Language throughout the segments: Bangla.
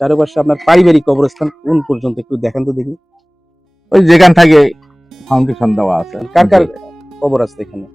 চারপাশে আপনার পারিবারিক কবরস্থান কোন পর্যন্ত একটু দেখান তো দেখি। ওই যেখান থেকে ফাউন্ডেশন দেওয়া আছে। কার কার কবর আছে এখানে?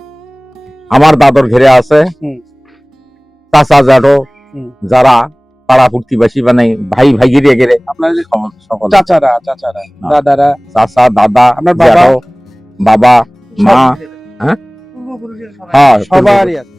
আমার দাদর ঘেরে আছে। চাচা জাডো যারা পাড়া প্রতিবাসী মানে ভাই ভাই গেলে আপনার সকল। চাচারা চাচারা দাদারা। চাচা দাদা আপনার বাবা? বাবা মা হ্যাঁ? হ্যাঁ সবারই আছে।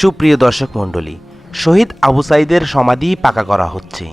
সুপ্রিয় দর্শক মণ্ডলী, শহীদ আবু সাইদের সমাধি পাকা করা হচ্ছে।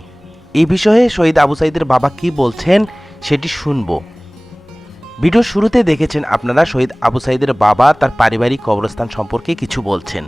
এই বিষয়ে শহীদ আবু সাইদের বাবা কি বলছেন সেটি শুনব। ভিডিও শুরুতে দেখেছেন আপনারা শহীদ আবু সাইদের বাবা তার পারিবারিক কবরস্থান সম্পর্কে কিছু বলছেন।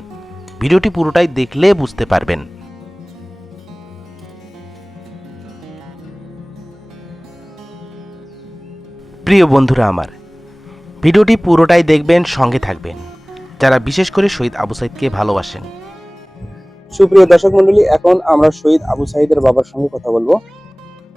ভিডিওটি পুরোটাই দেখলে বুঝতে পারবেন। প্রিয় বন্ধুরা আমার ভিডিওটি পুরোটাই দেখবেন সঙ্গে থাকবেন। যারা বিশেষ করে শহীদ আবু সাইদকে ভালোবাসেন। সুপ্রিয় দর্শক মন্ডলী এখন আমরা শহীদ আবু সাইদের বাবার সঙ্গে কথা বলব।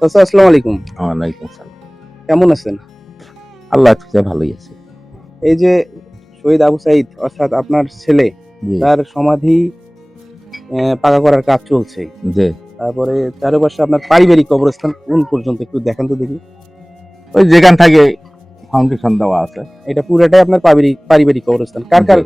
চাচা আসসালামু আলাইকুম। ওয়ালাইকুম সালাম। কেমন আছেন? আল্লাহ ভালোই আছে। এই যে শহীদ আবু সাইদ অর্থাৎ আপনার ছেলে তার সমাধি আহ, পাকা করার কাজ চলছে। যে তারপরে চারপাশে আপনার পারিবারিক কবরস্থান কোন পর্যন্ত একটু দেখান তো দেখি। ওই যেখান থেকে ফাউন্ডেশন দেওয়া আছে। এটা পুরাটাই আপনার পারিবারিক কবরস্থান কার কার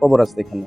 কবর আছে এখানে?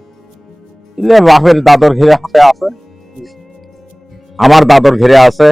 বাপের দাদর ঘেরে হাতে আছে। আমার দাদর ঘিরে আছে।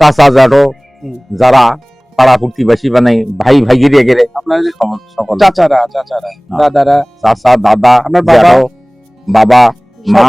চাচা জাডো যারা পাড়া প্রতিবাসী মানে ভাই ভাই গিরে গেলে আপনার সকল। চাচারা চাচারা হ্যাঁ। দাদারা। চাচা দাদা আপনার বাবা? বাবা মা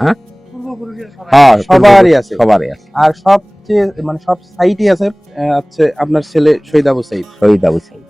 হ্যাঁ? সবারই আছে। সবারই আছে। আর সবচেয়ে মানে সব সাইটই আছে আপনার ছেলে শহীদ আবু সাইদ। শহীদ আবু সাইদ।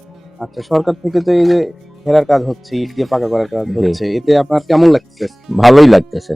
আচ্ছা সরকার থেকে তো এই যে ঘেরার কাজ হচ্ছে ইট দিয়ে পাকা করার কাজ হচ্ছে এতে আপনার কেমন লাগছে ভালোই লাগতেছে।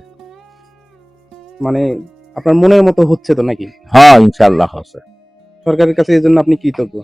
মানে আপনার মনের মতো হচ্ছে তো নাকি? হ্যাঁ ইনশাল্লাহ আছে সরকারের কাছে এই জন্য আপনি কৃতজ্ঞ?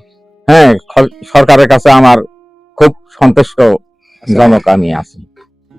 হ্যাঁ সরকারের কাছে আমার খুব সন্তুষ্ট জনক আমি আছি।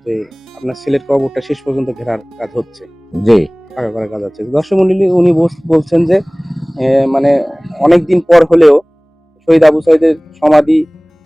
যে আপনার সিলেট কবরটা শেষ পর্যন্ত ঘেরার কাজ হচ্ছে। জি। পাকা করার কাজ হচ্ছে। দর্শক মন্ডলী উনি বলছেন যে মানে অনেক দিন পর হলেও শহীদ আবু সাইদের সমাধি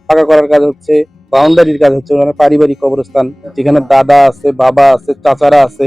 পাকা করার কাজ হচ্ছে বাউন্ডারির কাজ হচ্ছে মানে পারিবারিক কবরস্থান যেখানে দাদা আছে বাবা আছে চাচারা আছে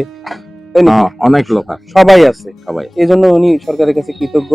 তাই না? হ্যাঁ, অনেক লোক আছে। সবাই আছে। সবাই। এই জন্য উনি সরকারের কাছে কৃতজ্ঞ।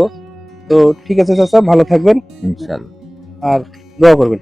তো ঠিক আছে চাচা ভালো থাকবেন। ইনশাল্লাহ। আর দোয়া করবেন।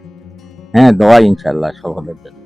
হ্যাঁ দোয়া ইনশাল্লাহ সকলের জন্য।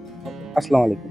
আসসালামু আলাইকুম।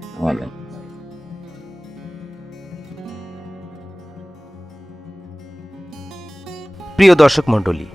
প্রিয় দর্শক মণ্ডলী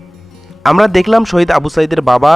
আমরা দেখলাম শহীদ আবু সাইদের বাবা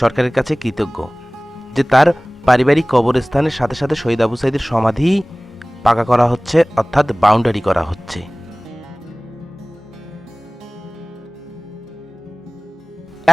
সরকারের কাছে কৃতজ্ঞ যে তার পারিবারিক কবরস্থানের সাথে সাথে শহীদ আবু সাইদের সমাধি পাকা করা হচ্ছে অর্থাৎ বাউন্ডারি করা হচ্ছে।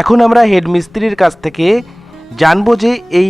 এখন আমরা হেড মিস্ত্রির কাছ থেকে জানব যে এই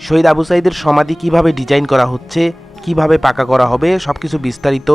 শহীদ আবু সাইদের সমাধি কীভাবে ডিজাইন করা হচ্ছে, কীভাবে পাকা করা হবে সব কিছু বিস্তারিত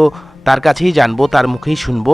তার কাছেই জানব, তার মুখেই শুনব।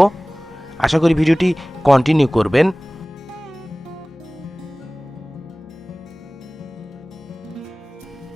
আশা করি ভিডিওটি কন্টিনিউ করবেন।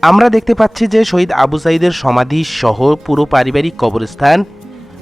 আমরা দেখতে পাচ্ছি যে শহীদ আবু সাইদের সমাধি সহ পুরো পারিবারিক কবরস্থান,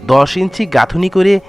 দশ ইঞ্চি গাঁথুনি করে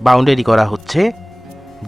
বাউন্ডারি করা হচ্ছে।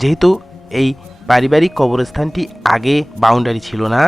যেহেতু এই পারিবারিক কবরস্থানটি আগে বাউন্ডারি ছিল না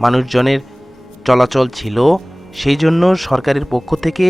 মানুষজনের চলাচল ছিল সেই জন্য সরকারের পক্ষ থেকে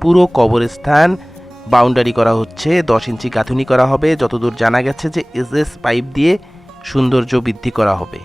পুরো কবরস্থান বাউন্ডারি করা হচ্ছে দশ ইঞ্চি গাঁথুনি করা হবে যতদূর জানা গেছে যে এসএস পাইপ দিয়ে সৌন্দর্য বৃদ্ধি করা হবে।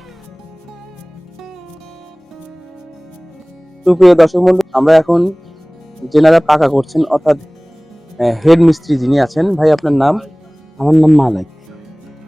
সুপ্রিয় দর্শক মন্ডলী আমরা এখন যেনারা পাকা করছেন অর্থাৎ হেড মিস্ত্রি যিনি আছেন ভাই আপনার নাম? আমার নাম মালিক।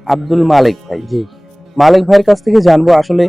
আব্দুল মালিক ভাই। জি। মালিক ভাইয়ের কাছ থেকে জানব আসলে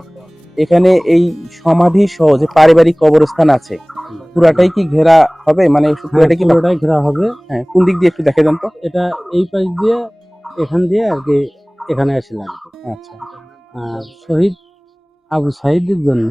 এখানে এই সমাধি সহ যে পারিবারিক কবরস্থান আছে। পুরাটাই কি ঘেরা হবে? মানে পুরাটাই কি পুরোটাই ঘেরা হবে। হ্যাঁ, কোন দিক দিয়ে একটু দেখে দেন তো। এটা এই পাশ দিয়ে এখান দিয়ে আর কি এখানে এসে লাগবে। আচ্ছা। আর শহীদ আবু সাহিদের জন্য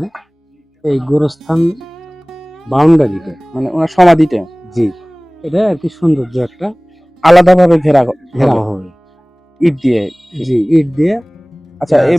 এই গোরস্থান বাউন্ডারিটা। মানে ওনার সমাধিটা। জি এটা আর কি সৌন্দর্য একটা আলাদাভাবে ঘেরা ঘেরা হবে। ইট দিয়ে। জি ইট দিয়ে আচ্ছা এই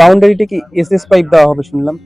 বাউন্ডারিটা কি এসএস পাইপ দেওয়া হবে শুনলাম।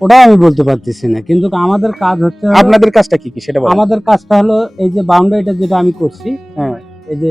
ওটাও আমি বলতে পারতেছি না কিন্তু আমাদের কাজ হচ্ছে আপনাদের কাজটা কি কি সেটা বলেন। আমাদের কাজটা হলো এই যে বাউন্ডারিটা যেটা আমি করছি হ্যাঁ। এই যে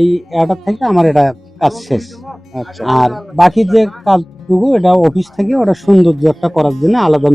এই এটার থেকে আমার এটা কাজ শেষ। আচ্ছা। আর বাকি যে কাজটুকু এটা অফিস থেকে ওটা সৌন্দর্য একটা করার জন্য আলাদা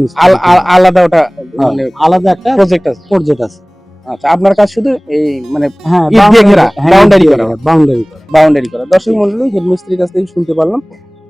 আলাদা ওটা হ্যাঁ, মানে আলাদা একটা প্রজেক্ট আছে। প্রজেক্ট আছে। আচ্ছা আপনার কাজ শুধু এই মানে হ্যাঁ ইট দিয়ে ঘেরা, boundary করা। বাউন্ডারি করা। বাউন্ডারি করা। দর্শক মন্ডলী হেড মিস্ত্রির কাছ থেকে শুনতে পারলাম।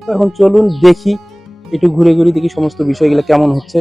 তো এখন চলুন দেখি একটু ঘুরে ঘুরে দেখি সমস্ত বিষয়গুলো কেমন হচ্ছে।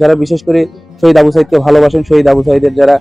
যারা বিশেষ করে শহীদ আবু সাইদকে ভালোবাসেন শহীদ আবু সাইদের যারা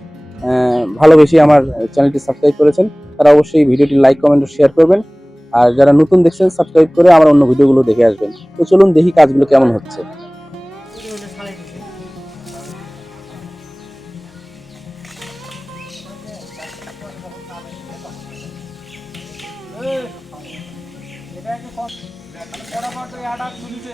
ভালোবেসে আমার চ্যানেলটি সাবস্ক্রাইব করেছেন তারা অবশ্যই ভিডিওটি লাইক কমেন্ট ও শেয়ার করবেন। আর যারা নতুন দেখছেন সাবস্ক্রাইব করে আমার অন্য ভিডিওগুলো দেখে আসবেন। তো চলুন দেখি কাজগুলো কেমন হচ্ছে।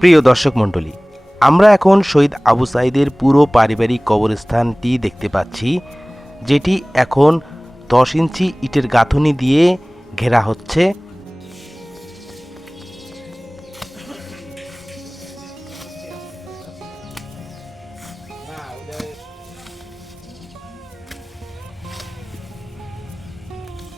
প্রিয় দর্শক মণ্ডলী, আমরা এখন শহীদ আবু সাইদের পুরো পারিবারিক কবরস্থানটি দেখতে পাচ্ছি, যেটি এখন দশ ইঞ্চি ইটের গাঁথনি দিয়ে ঘেরা হচ্ছে।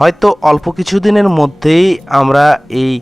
হয়তো অল্প কিছুদিনের মধ্যেই আমরা এই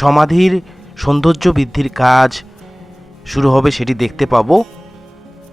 সমাধির সৌন্দর্য বৃদ্ধির কাজ শুরু হবে সেটি দেখতে পাবো।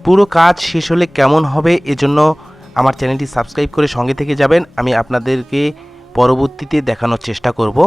পুরো কাজ শেষ হলে কেমন হবে এজন্য আমার চ্যানেলটি সাবস্ক্রাইব করে সঙ্গে থেকে যাবেন। আমি আপনাদেরকে পরবর্তীতে দেখানোর চেষ্টা করব।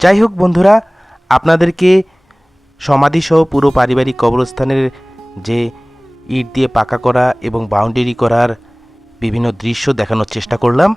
যাই হোক বন্ধুরা, আপনাদেরকে সমাধিসহ পুরো পারিবারিক কবরস্থানের যে ইট দিয়ে পাকা করা এবং বাউন্ডারি করার বিভিন্ন দৃশ্য দেখানোর চেষ্টা করলাম।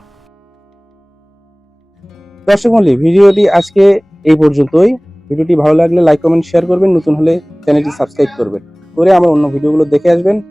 দর্শক মন্ডলী ভিডিওটি আজকে এই পর্যন্তই। ভিডিওটি ভালো লাগলে লাইক, কমেন্ট, শেয়ার করবেন। নতুন হলে চ্যানেলটি সাবস্ক্রাইব করবেন। করে আমার অন্য ভিডিওগুলো দেখে আসবেন।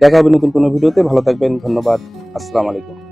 দেখা হবে নতুন কোনো ভিডিওতে। ভালো থাকবেন। ধন্যবাদ। আসসালামু আলাইকুম।